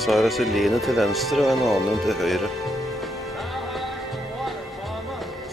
Sara Celine til venstre og en annen til høyre.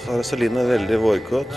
Sara Celine er veldig vårkåt.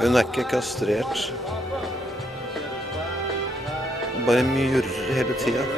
Hun er ikke kastrert. Hun Bare mjurrer hele tida.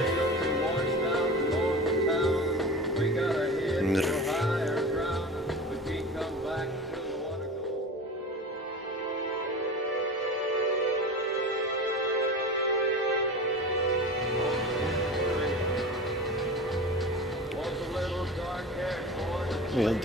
Han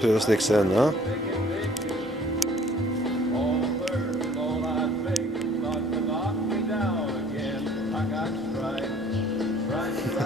prøver å stikke seg.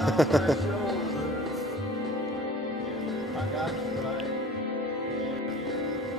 I got you, right?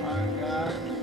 I got you.